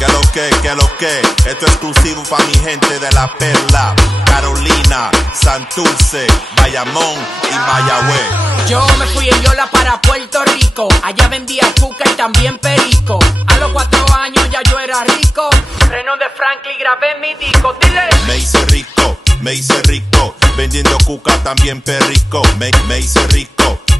Que lo que, que lo que, esto es exclusivo para mi gente de la perla. Carolina, Santurce, Bayamón y Mayagüez. Yo me fui en Yola para Puerto Rico. Allá vendía cuca y también perico. A los cuatro años ya yo era rico. Reno de Franklin grabé mi disco. Dile. Me hice rico, me hice rico, vendiendo cuca también perrico. Me, me hice rico,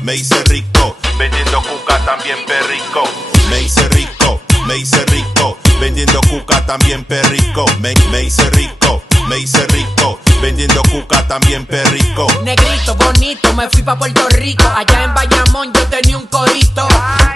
me hice rico, vendiendo cuca también perrico. Me hice rico, me hice rico, vendiendo cuca también perrico. Me, me hice rico, me hice rico, vendiendo cuca también perrico. Negrito, bonito, me fui pa' Puerto Rico. Allá en Bayamón yo tenía un corito.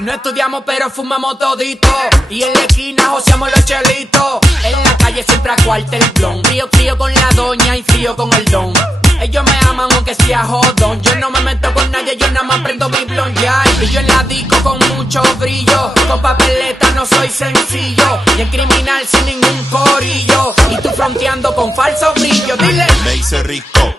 No estudiamos, pero fumamos todito. Y en la esquina joseamos los chelitos. En la calle siempre a cuartel blon. Frío, frío con la doña y frío con el don. Ellos me aman aunque sea jodón. Yo no me meto con nadie, yo nada más prendo mi blon ya. Y yo en la disco con mucho brillo. Con papeleta no soy sencillo. Y en criminal sin ningún corillo. Y tú fronteando con falso brillo. Dile. Me hice rico,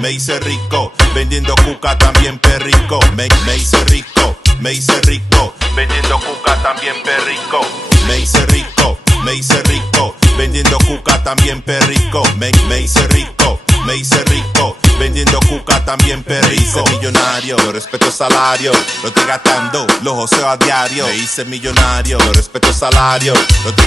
me hice rico, vendiendo cuca también perrico. Me, hice rico, me hice rico, vendiendo cuca también perrico. Me hice rico, me hice rico, vendiendo cuca también perrico. Me hice rico, me hice rico, vendiendo cuca también perrico. Me hice millonario, lo respeto salario, lo estoy gastando, los joseo a diario. Me hice millonario, lo respeto salario, lo estoy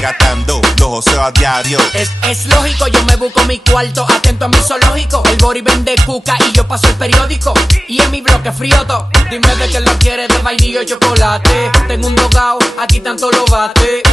gastando, los joseo a diario. Es, es lógico, yo me busco mi cuarto, atento a mi zoológico. El bori vende cuca y yo paso el periódico. Y en mi bloque frioto, dime de qué lo quieres, de vainilla o chocolate. Tengo un dogao, aquí tanto lo bate.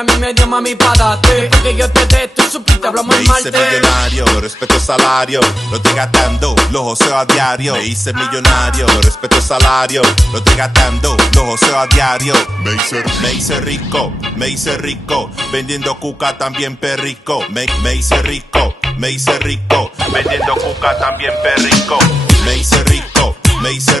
Mí me dio mami pa' date. Que yo te de tú supiste, hablamos Me hice millonario, lo respeto salario, lo estoy gastando, los joseo a diario. Me hice millonario, lo respeto salario, lo estoy gastando, los joseo a diario. Me hice, me hice rico, me hice rico, vendiendo cuca también perrico. Me, me hice rico, me hice rico, vendiendo cuca también perrico. Me hice rico, me hice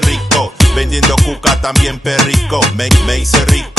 rico, vendiendo cuca también perrico. Me, me hice rico,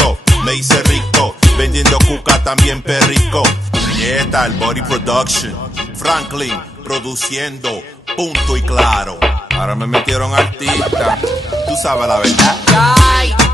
me hice rico, vendiendo cuca también perrico. Nieta, el Body Production. Franklin, produciendo, punto y claro. Ahora me metieron artista. Tú sabes la verdad.